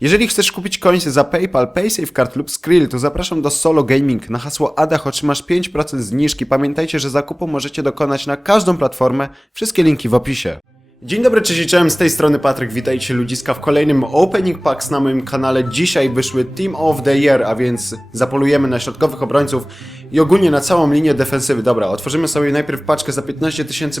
Jeżeli chcesz kupić końce za PayPal, PaySafeCard lub Skrill, to zapraszam do Solo Gaming. Na hasło ADAH otrzymasz 5% zniżki. Pamiętajcie, że zakupu możecie dokonać na każdą platformę. Wszystkie linki w opisie. Dzień dobry, cześć cześć, z tej strony Patryk, witajcie ludziska w kolejnym Opening Packs na moim kanale. Dzisiaj wyszły Team of the Year, a więc zapolujemy na środkowych obrońców i ogólnie na całą linię defensywy. Dobra, otworzymy sobie najpierw paczkę za 15 tysięcy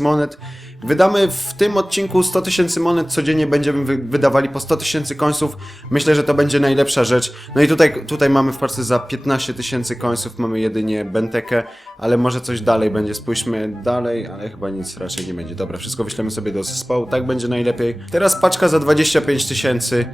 monet. Wydamy w tym odcinku 100 tysięcy monet, codziennie będziemy wy wydawali po 100 tysięcy końców. Myślę, że to będzie najlepsza rzecz. No i tutaj, tutaj mamy w paczce za 15 tysięcy końców, mamy jedynie Bentekę, ale może coś dalej będzie. Spójrzmy dalej, ale chyba nic raczej nie będzie. Dobra, wszystko wyślemy sobie do zespołu, tak będzie najlepiej. Teraz paczka za 25 tysięcy.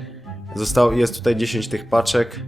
Zostało, jest tutaj 10 tych paczek.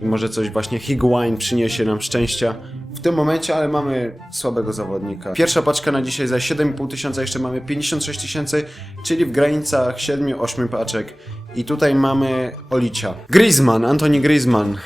I może coś właśnie Higuain przyniesie nam szczęścia w tym momencie, ale mamy słabego zawodnika. Pierwsza paczka na dzisiaj za 7,5 tysiąca, jeszcze mamy 56 tysięcy, czyli w granicach 7-8 paczek. I tutaj mamy Olicia. Griezmann, Antoni Griezmann.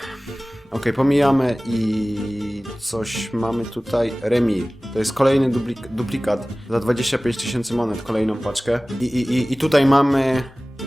Ok, pomijamy i coś mamy tutaj. Remi. To jest kolejny duplik duplikat za 25 tysięcy monet, kolejną paczkę. I, i, i, I tutaj mamy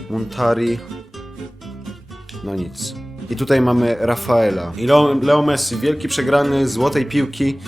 Montari. No nic. I tutaj mamy Rafaela. I Leo, Leo Messi, wielki przegrany złotej piłki.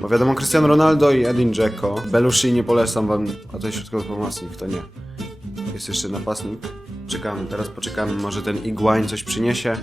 Bo wiadomo, Cristiano Ronaldo i Edin Dzeko. Belushi nie polecam wam, a to jest środkowy pomocnik, to nie. Jest jeszcze napastnik. Czekamy, teraz poczekamy, może ten Iguain coś przyniesie.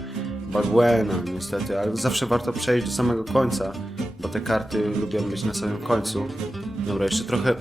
Baguena, niestety, ale zawsze warto przejść do samego końca, bo te karty lubią być na samym końcu. Dobra, jeszcze trochę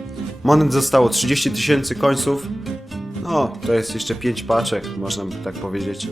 monet zostało, 30 tysięcy końców. No, to jest jeszcze 5 paczek, można by tak powiedzieć.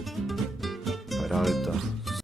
Peralta.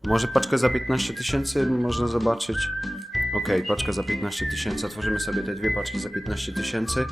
Może paczkę za 15 tysięcy można zobaczyć. Okej, paczka za 15 tysięcy. Otworzymy sobie te dwie paczki za 15 tysięcy.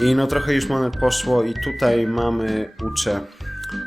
I no trochę już monet poszło i tutaj mamy ucze.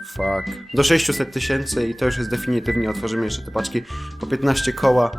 Fuck. Do 600 tysięcy i to już jest definitywnie. Otworzymy jeszcze te paczki po 15 koła.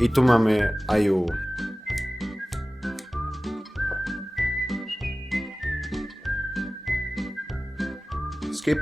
I tu mamy IU. Skip.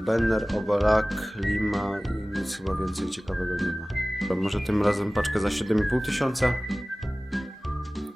Benner, Obalak, Lima i nic chyba więcej ciekawego nie ma. To może tym razem paczkę za 7,5 tysiąca.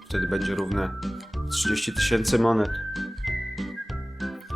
Wtedy będzie równe 30 tysięcy monet.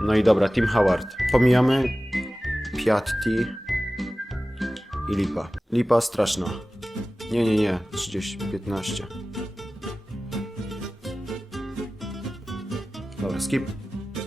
No i dobra, Tim Howard. Pomijamy Piatti i Lipa. Lipa straszna. Nie, nie, nie. 30, 15. Dobra, skip.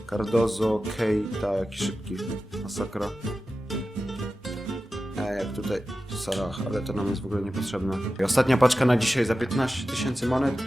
Cardozo, Keita, jakiś szybki. Masakra. E, jak tutaj Salah, ale to nam jest w ogóle niepotrzebne. I ostatnia paczka na dzisiaj za 15 tysięcy monet.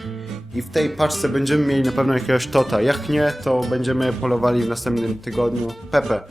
I w tej paczce będziemy mieli na pewno jakiegoś Tota. Jak nie, to będziemy polowali w następnym tygodniu Pepe.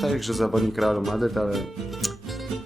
Także zawodnik Realu Madryt, ale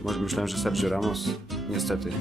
może myślałem, że Sergio Ramos. Niestety.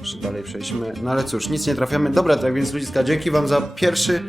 Jeszcze dalej przejdźmy. No ale cóż, nic nie trafiamy. Dobra, tak więc ludziska, dzięki wam za pierwszy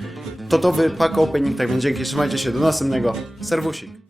totowy pack opening. Tak więc dzięki, trzymajcie się, do następnego. Serwusik.